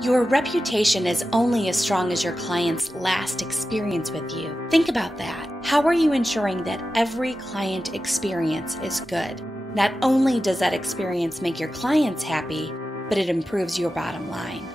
Your reputation is only as strong as your client's last experience with you. Think about that. How are you ensuring that every client experience is good? Not only does that experience make your clients happy, but it improves your bottom line.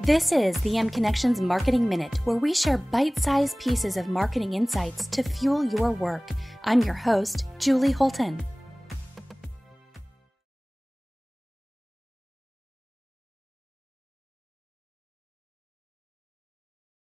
This is the mConnexions Marketing Minute, where we share bite sized pieces of marketing insights to fuel your work. I'm your host, Julie Holton.